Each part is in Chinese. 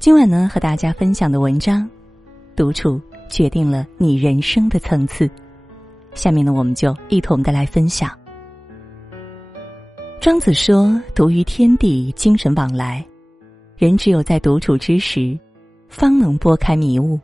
今晚呢，和大家分享的文章，独处决定了你人生的层次。下面呢，我们就一同的来分享。庄子说：“独于天地，精神往来。人只有在独处之时，方能拨开迷雾，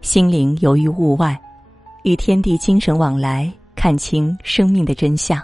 心灵游于物外，与天地精神往来，看清生命的真相。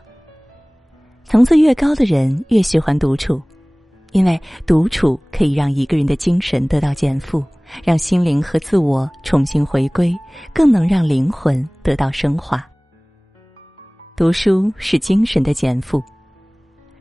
层次越高的人，越喜欢独处，因为独处可以让一个人的精神得到减负，让心灵和自我重新回归，更能让灵魂得到升华。读书是精神的减负。”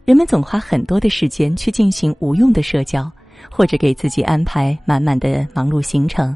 人们总花很多的时间去进行无用的社交，或者给自己安排满满的忙碌行程。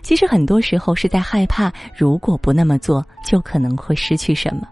其实很多时候是在害怕，如果不那么做，就可能会失去什么。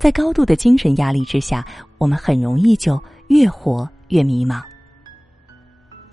在高度的精神压力之下，我们很容易就越活越迷茫。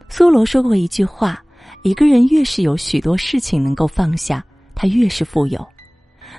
苏罗说过一句话：“一个人越是有许多事情能够放下，他越是富有。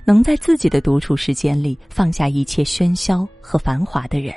能在自己的独处时间里放下一切喧嚣和繁华的人。”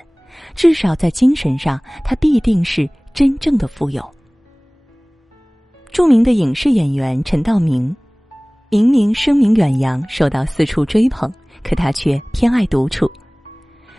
至少在精神上，他必定是真正的富有。著名的影视演员陈道明，明明声名远扬，受到四处追捧，可他却偏爱独处。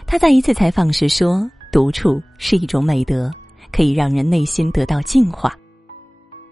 他在一次采访时说：“独处是一种美德，可以让人内心得到净化。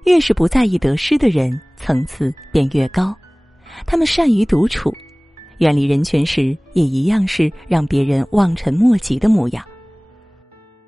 越是不在意得失的人，层次便越高。他们善于独处，远离人群时，也一样是让别人望尘莫及的模样。”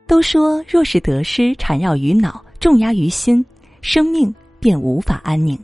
都说，若是得失缠绕于脑，重压于心，生命便无法安宁。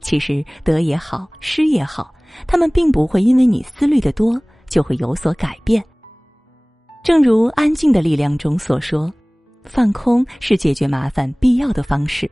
其实得也好，失也好，他们并不会因为你思虑的多就会有所改变。正如《安静的力量》中所说，放空是解决麻烦必要的方式。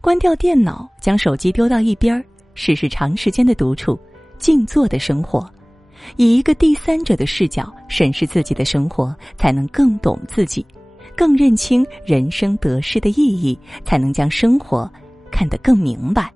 关掉电脑，将手机丢到一边儿，试试长时间的独处、静坐的生活。以一个第三者的视角审视自己的生活，才能更懂自己，更认清人生得失的意义，才能将生活看得更明白。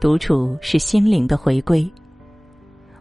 独处是心灵的回归。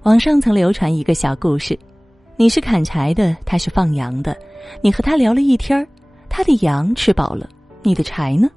网上曾流传一个小故事：你是砍柴的，他是放羊的，你和他聊了一天儿，他的羊吃饱了，你的柴呢？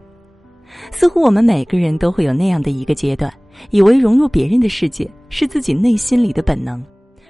似乎我们每个人都会有那样的一个阶段。以为融入别人的世界是自己内心里的本能，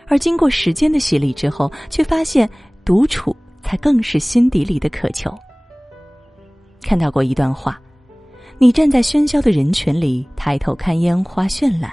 而经过时间的洗礼之后，却发现独处才更是心底里的渴求。看到过一段话：你站在喧嚣的人群里，抬头看烟花绚烂，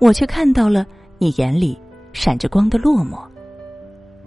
我却看到了你眼里闪着光的落寞。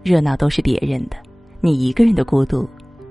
热闹都是别人的，你一个人的孤独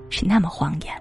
是那么晃眼。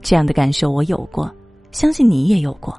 这样的感受我有过，相信你也有过。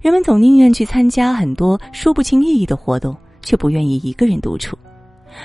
人们总宁愿去参加很多说不清意义的活动，却不愿意一个人独处。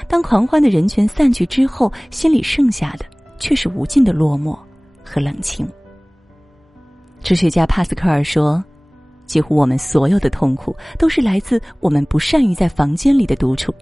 当狂欢的人群散去之后，心里剩下的却是无尽的落寞和冷清。哲学家帕斯科尔说：“几乎我们所有的痛苦，都是来自我们不善于在房间里的独处。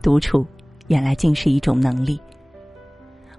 独处原来竟是一种能力。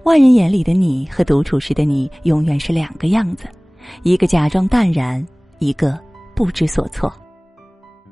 外人眼里的你和独处时的你，永远是两个样子：一个假装淡然，一个……”不知所措，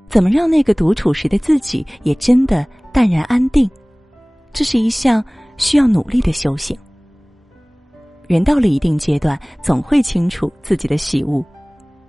怎么让那个独处时的自己也真的淡然安定？这是一项需要努力的修行。人到了一定阶段，总会清楚自己的喜恶，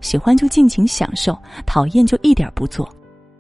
喜欢就尽情享受，讨厌就一点不做，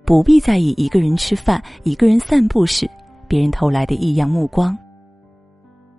不必在意一个人吃饭、一个人散步时别人投来的异样目光。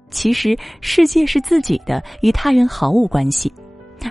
其实世界是自己的，与他人毫无关系，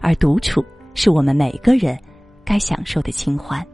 而独处是我们每个人。该享受的清欢。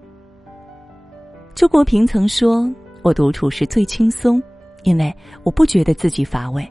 周国平曾说：“我独处时最轻松，因为我不觉得自己乏味，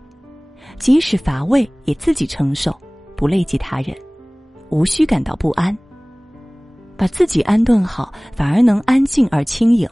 即使乏味也自己承受，不累及他人，无需感到不安。把自己安顿好，反而能安静而轻盈，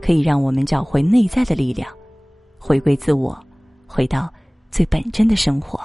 可以让我们找回内在的力量，回归自我，回到最本真的生活。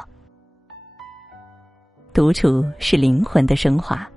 独处是灵魂的升华。”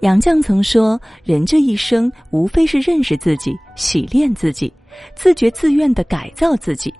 杨绛曾说：“人这一生，无非是认识自己、洗练自己、自觉自愿的改造自己。”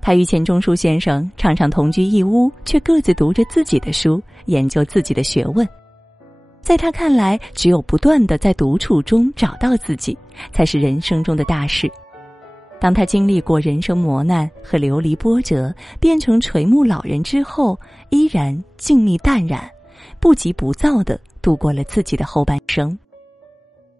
他与钱钟书先生常常同居一屋，却各自读着自己的书，研究自己的学问。在他看来，只有不断的在独处中找到自己，才是人生中的大事。当他经历过人生磨难和流离波折，变成垂暮老人之后，依然静谧淡然，不急不躁的度过了自己的后半生。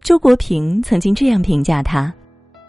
周国平曾经这样评价他：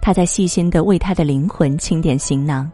他在细心的为他的灵魂清点行囊。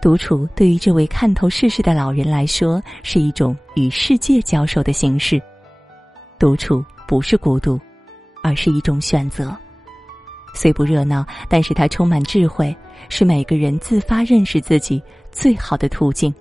独处对于这位看透世事的老人来说，是一种与世界交手的形式。独处不是孤独，而是一种选择。虽不热闹，但是它充满智慧，是每个人自发认识自己最好的途径。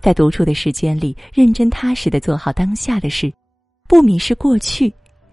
在独处的时间里，认真踏实的做好当下的事，不迷失过去，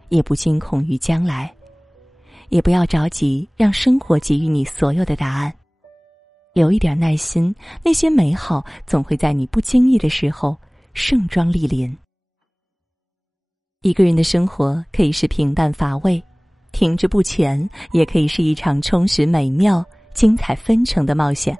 也不惊恐于将来，也不要着急让生活给予你所有的答案。留一点耐心，那些美好总会在你不经意的时候盛装莅临。一个人的生活可以是平淡乏味。停滞不前，也可以是一场充实、美妙、精彩纷呈的冒险。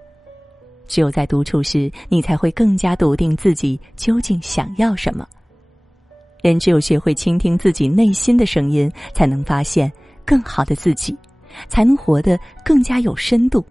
只有在独处时，你才会更加笃定自己究竟想要什么。人只有学会倾听自己内心的声音，才能发现更好的自己，才能活得更加有深度。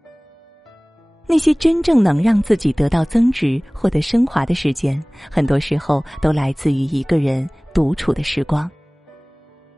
那些真正能让自己得到增值、获得升华的时间，很多时候都来自于一个人独处的时光。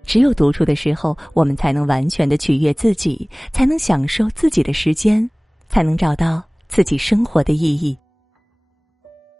只有独处的时候，我们才能完全的取悦自己，才能享受自己的时间，才能找到自己生活的意义。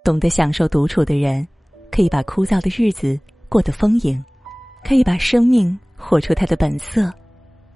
懂得享受独处的人，可以把枯燥的日子过得丰盈，可以把生命活出它的本色，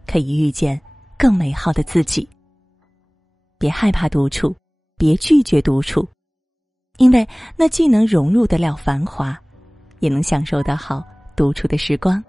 可以遇见更美好的自己。别害怕独处，别拒绝独处，因为那既能融入得了繁华，也能享受得好独处的时光。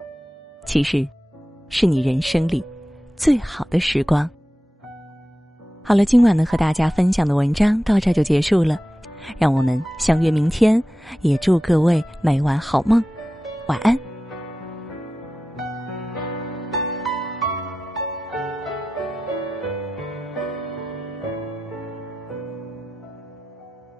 其实，是你人生里最好的时光。好了，今晚能和大家分享的文章到这就结束了，让我们相约明天，也祝各位每晚好梦，晚安。